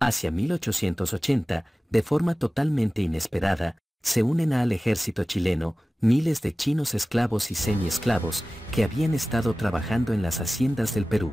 Hacia 1880, de forma totalmente inesperada, se unen al ejército chileno miles de chinos esclavos y semi-esclavos que habían estado trabajando en las haciendas del Perú.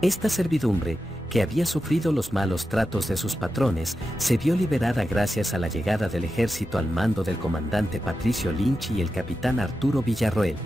Esta servidumbre, que había sufrido los malos tratos de sus patrones, se vio liberada gracias a la llegada del ejército al mando del comandante Patricio Lynch y el capitán Arturo Villarroel.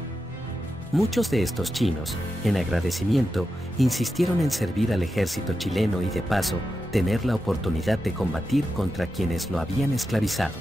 Muchos de estos chinos, en agradecimiento, insistieron en servir al ejército chileno y de paso, tener la oportunidad de combatir contra quienes lo habían esclavizado.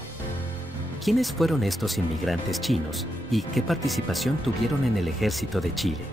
¿Quiénes fueron estos inmigrantes chinos y qué participación tuvieron en el ejército de Chile?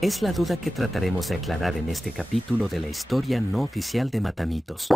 Es la duda que trataremos de aclarar en este capítulo de la historia no oficial de Matamitos.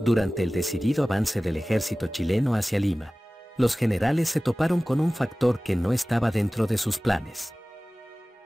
Durante el decidido avance del ejército chileno hacia Lima, los generales se toparon con un factor que no estaba dentro de sus planes.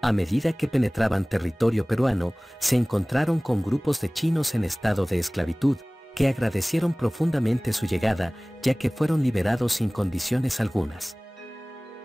A medida que penetraban territorio peruano, se encontraron con grupos de chinos en estado de esclavitud, que agradecieron profundamente su llegada, ya que fueron liberados sin condiciones algunas.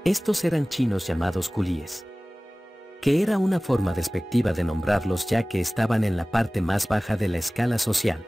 Estos eran chinos llamados culíes, que era una forma despectiva de nombrarlos ya que estaban en la parte más baja de la escala social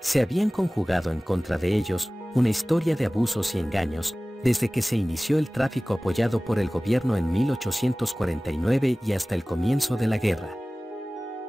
se habían conjugado en contra de ellos una historia de abusos y engaños, desde que se inició el tráfico apoyado por el gobierno en 1849 y hasta el comienzo de la guerra.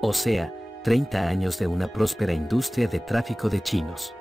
O sea, 30 años de una próspera industria de tráfico de chinos.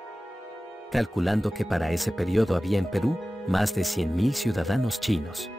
Calculando que para ese periodo había en Perú más de 100.000 ciudadanos chinos.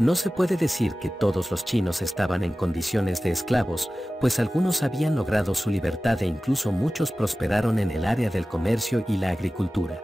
No se puede decir que todos los chinos estaban en condiciones de esclavos, pues algunos habían logrado su libertad e incluso muchos prosperaron en el área del comercio y la agricultura.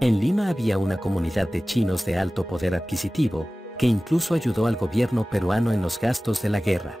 En Lima había una comunidad de chinos de alto poder adquisitivo, que incluso ayudó al gobierno peruano en los gastos de la guerra.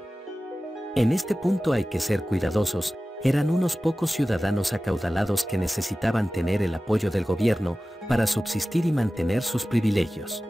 En este punto hay que ser cuidadosos, eran unos pocos ciudadanos acaudalados que necesitaban tener el apoyo del gobierno para subsistir y mantener sus privilegios.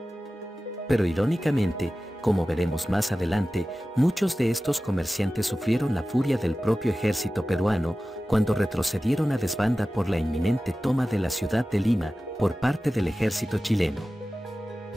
Pero irónicamente, como veremos más adelante, muchos de estos comerciantes sufrieron la furia del propio ejército peruano cuando retrocedieron a desbanda por la inminente toma de la ciudad de Lima por parte del ejército chileno.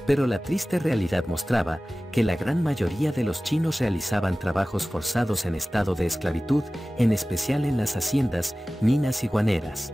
Pero la triste realidad mostraba que la gran mayoría de los chinos realizaban trabajos forzados en estado de esclavitud, en especial en las haciendas, minas y guaneras.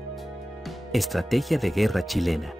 Estrategia de guerra chilena.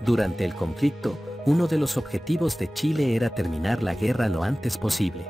Durante el conflicto, uno de los objetivos de Chile era terminar la guerra lo antes posible.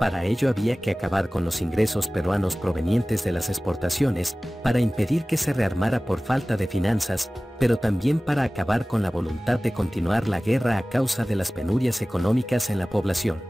Para ello había que acabar con los ingresos peruanos provenientes de las exportaciones, para impedir que se rearmara por falta de finanzas, pero también para acabar con la voluntad de continuar la guerra a causa de las penurias económicas en la población.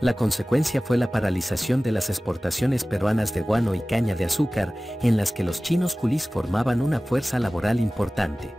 La consecuencia fue la paralización de las exportaciones peruanas de guano y caña de azúcar, en las que los chinos culís formaban una fuerza laboral importante.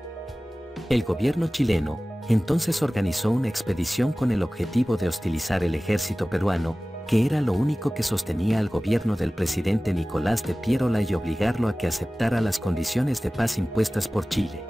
El gobierno chileno, entonces organizó una expedición con el objetivo de hostilizar el ejército peruano, que era lo único que sostenía al gobierno del presidente Nicolás de Pierola y obligarlo a que aceptara las condiciones de paz impuestas por Chile.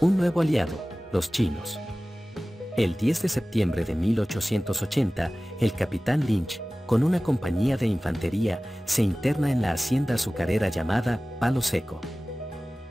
Un nuevo aliado, los chinos. El 10 de septiembre de 1880, el capitán Lynch, con una compañía de infantería, se interna en la hacienda azucarera llamada Palo Seco.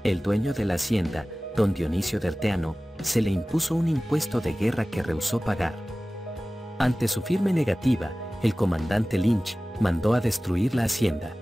El dueño de la hacienda, don Dionisio Derteano, se le impuso un impuesto de guerra que rehusó pagar. Ante su firme negativa, el comandante Lynch mandó a destruir la hacienda.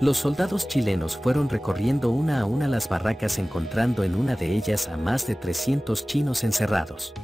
Los soldados chilenos fueron recorriendo una a una las barracas encontrando en una de ellas a más de 300 chinos encerrados.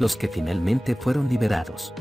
Los que finalmente fueron liberados.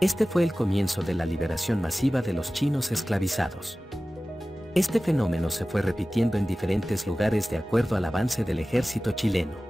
Este fue el comienzo de la liberación masiva de los chinos esclavizados. Este fenómeno se fue repitiendo en diferentes lugares de acuerdo al avance del ejército chileno.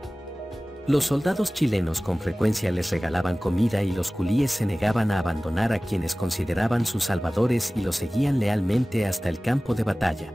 Los soldados chilenos con frecuencia les regalaban comida y los culíes se negaban a abandonar a quienes consideraban sus salvadores y los seguían lealmente hasta el campo de batalla.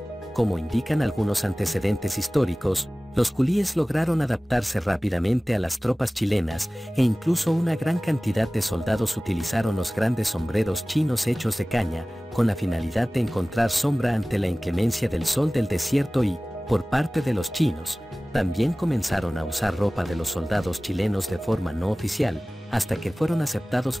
Como indican algunos antecedentes históricos, los culíes lograron adaptarse rápidamente a las tropas chilenas e incluso una gran cantidad de soldados utilizaron los grandes sombreros chinos hechos de caña, con la finalidad de encontrar sombra ante la inclemencia del sol del desierto y, por parte de los chinos, también comenzaron a usar ropa de los soldados chilenos de forma no oficial, hasta que fueron aceptados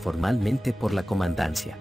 formalmente por la comandancia.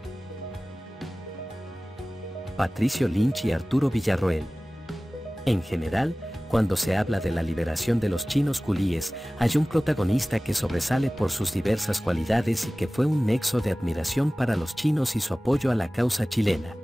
Patricio Lynch y Arturo Villarroel. En general, cuando se habla de la liberación de los chinos culíes, hay un protagonista que sobresale por sus diversas cualidades y que fue un nexo de admiración para los chinos y su apoyo a la causa chilena.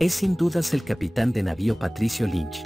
Es sin dudas el capitán de navío Patricio Lynch,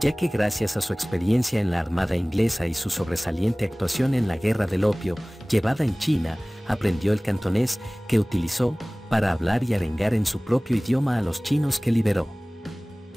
ya que gracias a su experiencia en la Armada inglesa y su sobresaliente actuación en la Guerra del Opio, llevada en China, aprendió el cantonés que utilizó para hablar y arengar en su propio idioma a los chinos que liberó.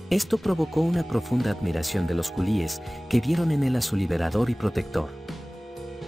Esto provocó una profunda admiración de los culíes, que vieron en él a su liberador y protector.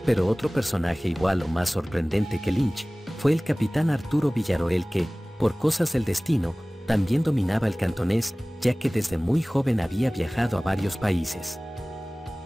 Pero otro personaje igual o más sorprendente que Lynch, fue el capitán Arturo Villaroel que, por cosas del destino, también dominaba el cantonés, ya que desde muy joven había viajado a varios países.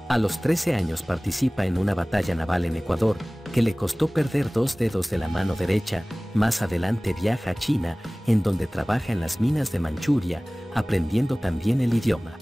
A los 13 años participa en una batalla naval en Ecuador, que le costó perder dos dedos de la mano derecha, más adelante viaja a China, en donde trabaja en las minas de Manchuria, aprendiendo también el idioma.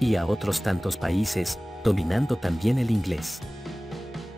Y a otros tantos países, dominando también el inglés.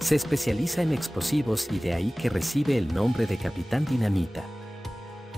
Se especializa en explosivos y de ahí que recibe el nombre de Capitán Dinamita.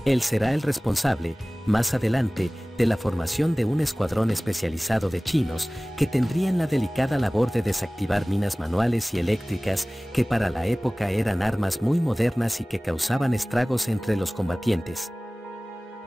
Él será el responsable, más adelante, de la formación de un escuadrón especializado de chinos que tendrían la delicada labor de desactivar minas manuales y eléctricas que para la época eran armas muy modernas y que causaban estragos entre los combatientes.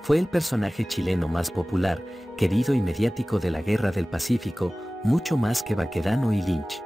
Fue el personaje chileno más popular, querido y mediático de la Guerra del Pacífico, mucho más que Baquedano y Lynch.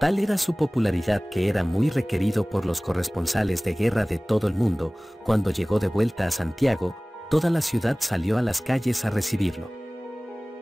Tal era su popularidad que era muy requerido por los corresponsales de guerra de todo el mundo, cuando llegó de vuelta a Santiago, toda la ciudad salió a las calles a recibirlo.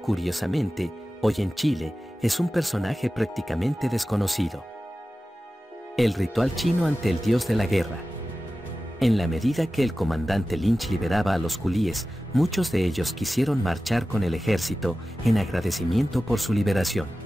Curiosamente, hoy en Chile, es un personaje prácticamente desconocido. El ritual chino ante el dios de la guerra. En la medida que el comandante Lynch liberaba a los culíes, muchos de ellos quisieron marchar con el ejército en agradecimiento por su liberación.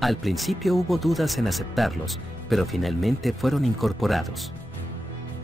Al principio hubo dudas en aceptarlos, pero finalmente fueron incorporados.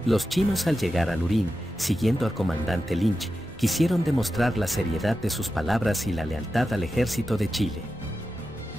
Los chinos al llegar a Lurín, siguiendo al comandante Lynch, quisieron demostrar la seriedad de sus palabras y la lealtad al ejército de Chile.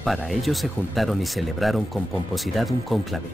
Para ello se juntaron y celebraron con pomposidad un cónclave.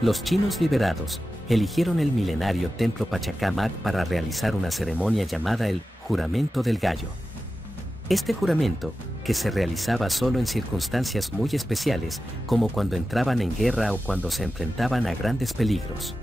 Los chinos liberados, eligieron el milenario templo Pachacamac para realizar una ceremonia llamada el juramento del gallo. Este juramento, que se realizaba solo en circunstancias muy especiales, como cuando entraban en guerra o cuando se enfrentaban a grandes peligros.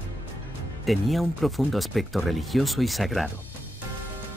Tenía un profundo aspecto religioso y sagrado.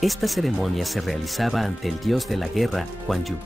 Esta ceremonia se realizaba ante el dios de la guerra, Juan Yu.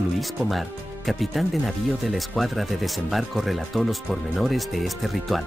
Luis Pomar, capitán de navío de la escuadra de desembarco relató los pormenores de este ritual.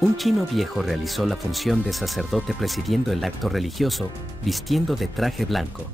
Un chino viejo realizó la función de sacerdote presidiendo el acto religioso, vistiendo de traje blanco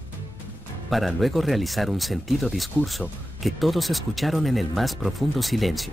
para luego realizar un sentido discurso que todos escucharon en el más profundo silencio.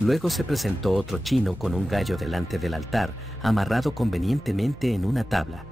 Luego se presentó otro chino con un gallo delante del altar, amarrado convenientemente en una tabla.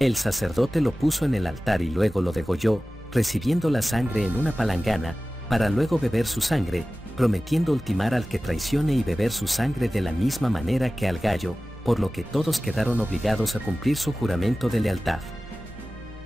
El sacerdote lo puso en el altar y luego lo degolló, recibiendo la sangre en una palangana, para luego beber su sangre, prometiendo ultimar al que traicione y beber su sangre de la misma manera que al gallo, por lo que todos quedaron obligados a cumplir su juramento de lealtad.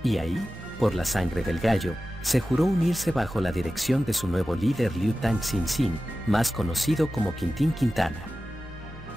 Y ahí, por la sangre del gallo, se juró unirse bajo la dirección de su nuevo líder Liu Tang Xin Xin, más conocido como Quintín Quintana.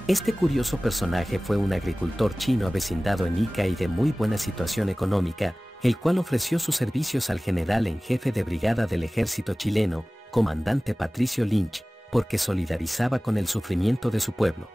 Este curioso personaje fue un agricultor chino avecindado en Ica y de muy buena situación económica, el cual ofreció sus servicios al general en jefe de brigada del ejército chileno, comandante Patricio Lynch, porque solidarizaba con el sufrimiento de su pueblo.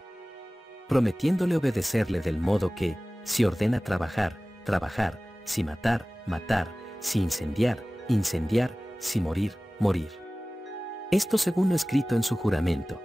Prometiéndole obedecerle del modo que, si ordena trabajar, trabajar, si matar, matar, si incendiar, incendiar, si morir, morir. Esto según lo escrito en su juramento.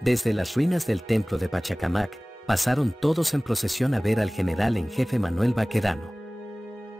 Desde las ruinas del templo de Pachacamac, pasaron todos en procesión a ver al general en jefe Manuel Baquedano.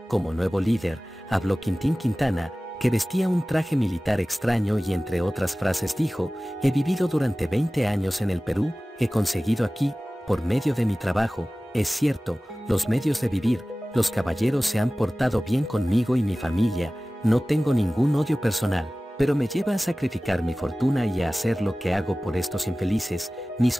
Como nuevo líder, habló Quintín Quintana, que vestía un traje militar extraño y entre otras frases dijo, he vivido durante 20 años en el Perú, he conseguido aquí, por medio de mi trabajo, es cierto, los medios de vivir, los caballeros se han portado bien conmigo y mi familia, no tengo ningún odio personal, pero me lleva a sacrificar mi fortuna y a hacer lo que hago por estos infelices, mis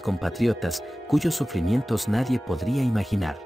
compatriotas, cuyos sufrimientos nadie podría imaginar.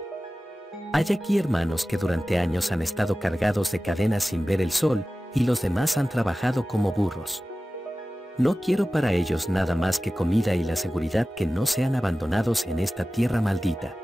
Hay aquí hermanos que durante años han estado cargados de cadenas sin ver el sol, y los demás han trabajado como burros. No quiero para ellos nada más que comida y la seguridad que no sean abandonados en esta tierra maldita.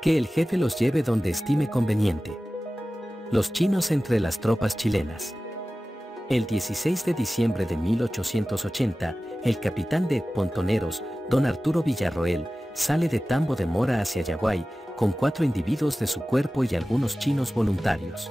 Que el jefe los lleve donde estime conveniente. Los chinos entre las tropas chilenas. El 16 de diciembre de 1880, el capitán de Pontoneros, don Arturo Villarroel, sale de Tambo de Mora hacia Yaguay, con cuatro individuos de su cuerpo y algunos chinos voluntarios.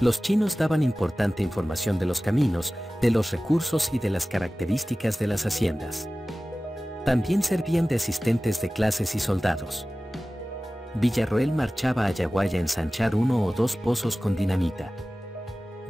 Los chinos daban importante información de los caminos, de los recursos y de las características de las haciendas. También servían de asistentes de clases y soldados. Villarroel marchaba a Yaguay a ensanchar uno o dos pozos con dinamita.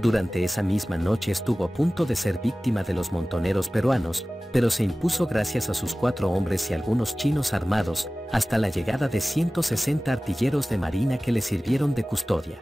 Durante esa misma noche estuvo a punto de ser víctima de los montoneros peruanos, pero se impuso gracias a sus cuatro hombres y algunos chinos armados, hasta la llegada de 160 artilleros de marina que le sirvieron de custodia.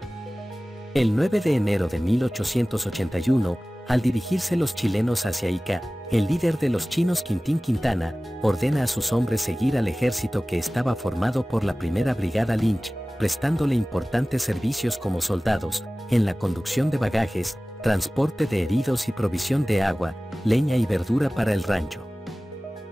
El 9 de enero de 1881, al dirigirse los chilenos hacia Ica, el líder de los chinos Quintín Quintana, ordena a sus hombres seguir al ejército que estaba formado por la primera brigada Lynch, prestándole importantes servicios como soldados, en la conducción de bagajes, transporte de heridos y provisión de agua, leña y verdura para el rancho.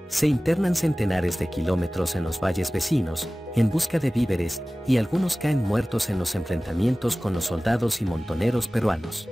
Se internan centenares de kilómetros en los valles vecinos, en busca de víveres, y algunos caen muertos en los enfrentamientos con los soldados y montoneros peruanos.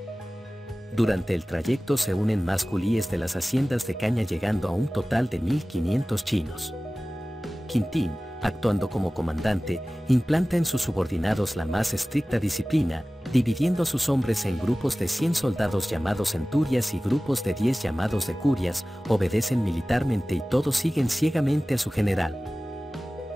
Durante el trayecto se unen más culíes de las haciendas de caña llegando a un total de 1.500 chinos. Quintín, actuando como comandante, implanta en sus subordinados la más estricta disciplina, dividiendo a sus hombres en grupos de 100 soldados llamados centurias y grupos de 10 llamados de curias, obedecen militarmente y todos siguen ciegamente a su general.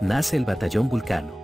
Nace el batallón Vulcano.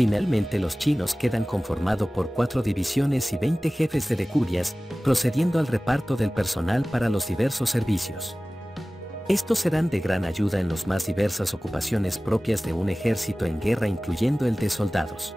Finalmente los chinos quedan conformados por cuatro divisiones y 20 jefes de decurias, procediendo al reparto del personal para los diversos servicios. Estos serán de gran ayuda en las más diversas ocupaciones propias de un ejército en guerra incluyendo el de soldados.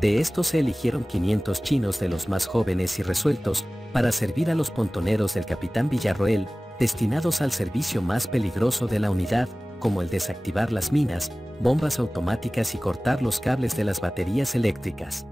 De estos se eligieron 500 chinos de los más jóvenes y resueltos, para servir a los pontoneros del capitán Villarroel, destinados al servicio más peligroso de la unidad, como el desactivar las minas, bombas automáticas y cortar los cables de las baterías eléctricas.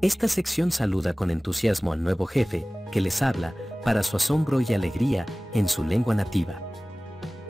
Esta sección saluda con entusiasmo al nuevo jefe, que les habla, para su asombro y alegría, en su lengua nativa.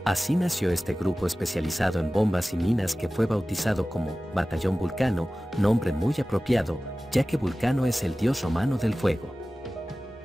Así nació este grupo especializado en bombas y minas que fue bautizado como Batallón Vulcano, nombre muy apropiado, ya que Vulcano es el dios romano del fuego.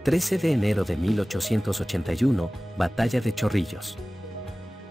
13 de enero de 1881, Batalla de Chorrillos.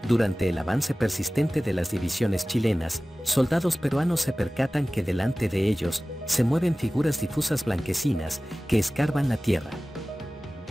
Durante el avance persistente de las divisiones chilenas, soldados peruanos se percatan que delante de ellos se mueven figuras difusas blanquecinas que escarban la tierra.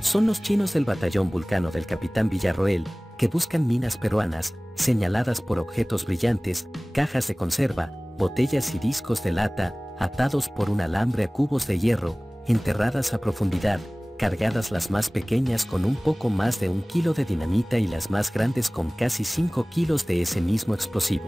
Son los chinos del batallón vulcano del capitán Villarroel, que buscan minas peruanas, señaladas por objetos brillantes, cajas de conserva, botellas y discos de lata, atados por un alambre a cubos de hierro, enterradas a profundidad, cargadas las más pequeñas con un poco más de un kilo de dinamita y las más grandes con casi 5 kilos de ese mismo explosivo.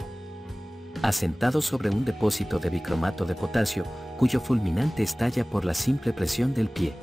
Asentado sobre un depósito de bicromato de potasio, cuyo fulminante estalla por la simple presión del pie.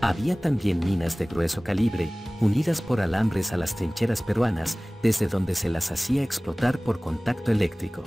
Había también minas de grueso calibre, unidas por alambres a las trincheras peruanas, desde donde se las hacía explotar por contacto eléctrico.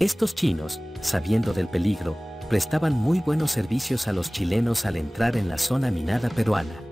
Estos chinos, sabiendo del peligro, prestaban muy buenos servicios a los chilenos al entrar en la zona minada peruana.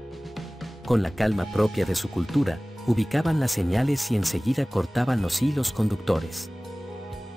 Con la calma propia de su cultura, ubicaban las señales y enseguida cortaban los hilos conductores.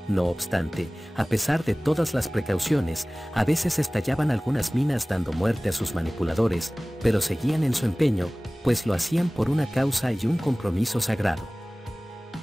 No obstante, a pesar de todas las precauciones, a veces estallaban algunas minas dando muerte a sus manipuladores, pero seguían en su empeño, pues lo hacían por una causa y un compromiso sagrado.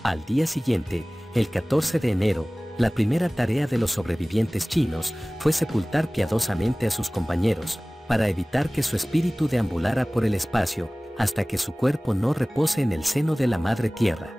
Al día siguiente, el 14 de enero, la primera tarea de los sobrevivientes chinos fue sepultar piadosamente a sus compañeros, para evitar que su espíritu deambulara por el espacio, hasta que su cuerpo no repose en el seno de la Madre Tierra.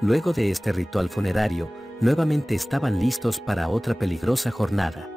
Luego de este ritual funerario, nuevamente estaban listos para otra peligrosa jornada.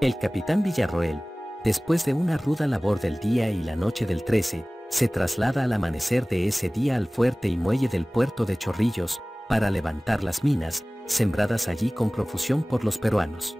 El capitán Villarroel, después de una ruda labor del día y la noche del 13, se traslada al amanecer de ese día al fuerte y muelle del puerto de Chorrillos, para levantar las minas, sembradas allí con profusión por los peruanos.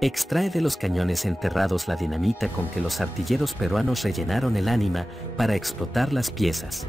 Extrae de los cañones enterrados la dinamita con que los artilleros peruanos rellenaron el ánima para explotar las piezas.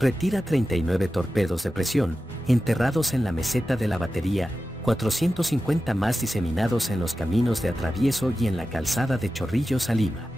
Retira 39 torpedos de presión, enterrados en la meseta de la batería, 450 más diseminados en los caminos de atravieso y en la calzada de Chorrillos a Lima.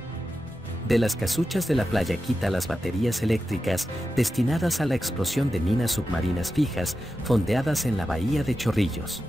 De las casuchas de la playa quita las baterías eléctricas destinadas a la explosión de minas submarinas fijas fondeadas en la bahía de Chorrillos.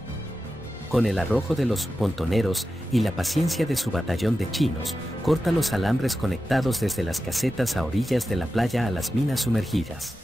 con el arrojo de los pontoneros y la paciencia de su batallón de chinos, corta los alambres conectados desde las casetas a orillas de la playa a las minas sumergidas.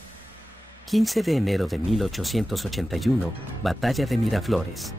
15 de enero de 1881, Batalla de Miraflores.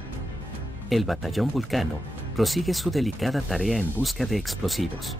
El batallón Vulcano prosigue su delicada tarea en busca de explosivos.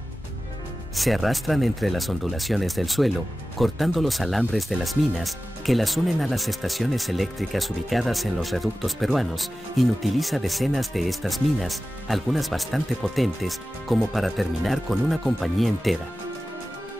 Se arrastran entre las ondulaciones del suelo, cortando los alambres de las minas, que las unen a las estaciones eléctricas ubicadas en los reductos peruanos, inutiliza decenas de estas minas, algunas bastante potentes, como para terminar con una compañía entera.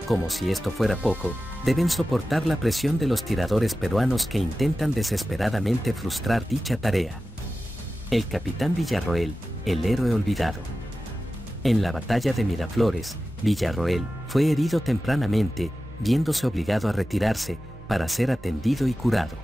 Como si esto fuera poco, deben soportar la presión de los tiradores peruanos que intentan desesperadamente frustrar dicha tarea. El capitán Villarroel, el héroe olvidado. En la batalla de Miraflores, Villarroel fue herido tempranamente, viéndose obligado a retirarse, para ser atendido y curado.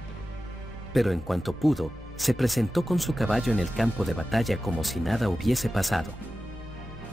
Pero en cuanto pudo, se presentó con su caballo en el campo de batalla como si nada hubiese pasado.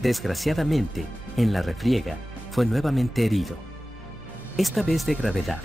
Desgraciadamente, en la refriega, fue nuevamente herido. Esta vez de gravedad.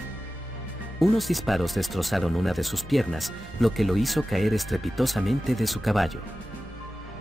Unos disparos destrozaron una de sus piernas, lo que lo hizo caer estrepitosamente de su caballo.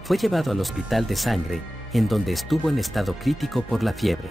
Fue llevado al hospital de sangre, en donde estuvo en estado crítico por la fiebre.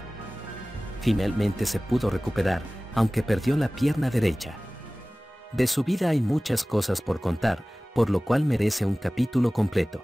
Finalmente se pudo recuperar, aunque perdió la pierna derecha. De su vida hay muchas cosas por contar, por lo cual merece un capítulo completo.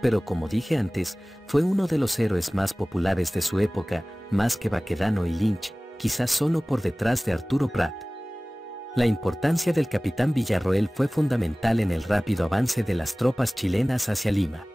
Pero como dije antes, fue uno de los héroes más populares de su época, más que Baquedano y Lynch, quizás solo por detrás de Arturo Prat. La importancia del capitán Villarroel fue fundamental en el rápido avance de las tropas chilenas hacia Lima.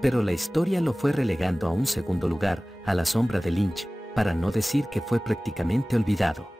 Pero la historia lo fue relegando a un segundo lugar, a la sombra de Lynch, para no decir que fue prácticamente olvidado.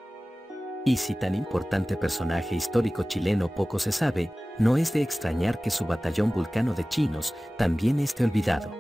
Y si tan importante personaje histórico chileno poco se sabe, no es de extrañar que su batallón vulcano de chinos también esté olvidado.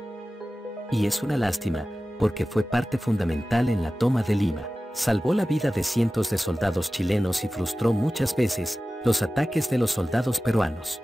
Y es una lástima, porque fue parte fundamental en la toma de Lima. Salvó la vida de cientos de soldados chilenos y frustró muchas veces los ataques de los soldados peruanos.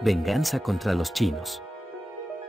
Venganza contra los chinos.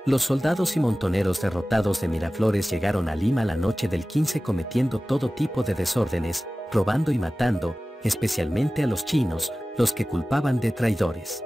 Los soldados y montoneros derrotados de Miraflores llegaron a Lima la noche del 15 cometiendo todo tipo de desórdenes, robando y matando, especialmente a los chinos, los que culpaban de traidores.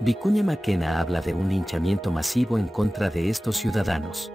Vicuña Maquena habla de un linchamiento masivo en contra de estos ciudadanos.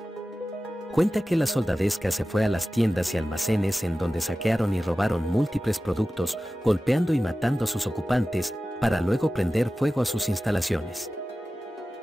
Cuenta que la soldadesca se fue a las tiendas y almacenes en donde saquearon y robaron múltiples productos, golpeando y matando a sus ocupantes, para luego prender fuego a sus instalaciones.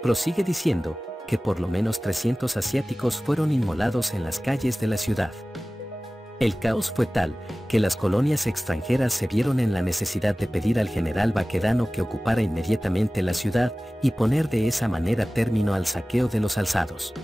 Prosigue diciendo, que por lo menos 300 asiáticos fueron inmolados en las calles de la ciudad. El caos fue tal, que las colonias extranjeras se vieron en la necesidad de pedir al general Baquedano que ocupara inmediatamente la ciudad y poner de esa manera término al saqueo de los alzados.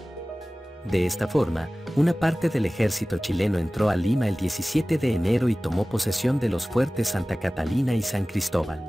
De esta forma, una parte del ejército chileno entró a Lima el 17 de enero y tomó posesión de los fuertes Santa Catalina y San Cristóbal.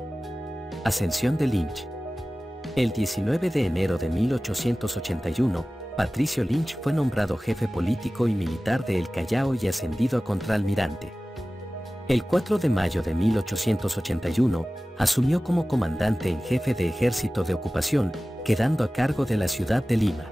Ascensión de Lynch. El 19 de enero de 1881, Patricio Lynch fue nombrado jefe político y militar de El Callao y ascendido a contraalmirante. El 4 de mayo de 1881, asumió como comandante en jefe de ejército de ocupación, quedando a cargo de la ciudad de Lima.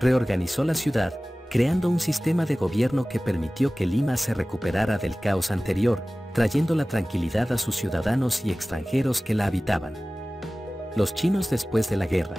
Reorganizó la ciudad, creando un sistema de gobierno que permitió que Lima se recuperara del caos anterior, trayendo la tranquilidad a sus ciudadanos y extranjeros que la habitaban los chinos después de la guerra.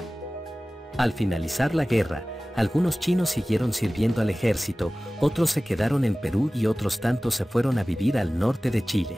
Al finalizar la guerra, algunos chinos siguieron sirviendo al ejército, otros se quedaron en Perú y otros tantos se fueron a vivir al norte de Chile.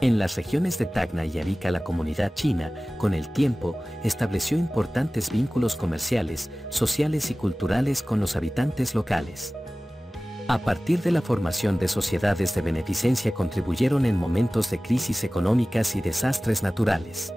En las regiones de Tacna y Arica la comunidad china, con el tiempo, estableció importantes vínculos comerciales, sociales y culturales con los habitantes locales. A partir de la formación de sociedades de beneficencia contribuyeron en momentos de crisis económicas y desastres naturales.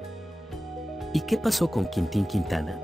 ¿Y qué pasó con Quintín Quintana?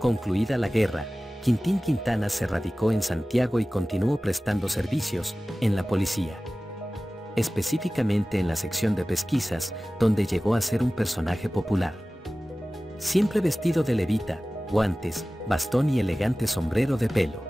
Concluida la guerra, Quintín Quintana se radicó en Santiago y continuó prestando servicios en la policía. Específicamente en la sección de pesquisas, donde llegó a ser un personaje popular. Siempre vestido de levita, guantes, bastón y elegante sombrero de pelo.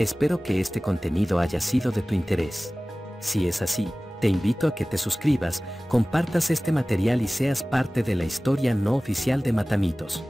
Espero que este contenido haya sido de tu interés. Si es así, te invito a que te suscribas, compartas este material y seas parte de la historia no oficial de Matamitos.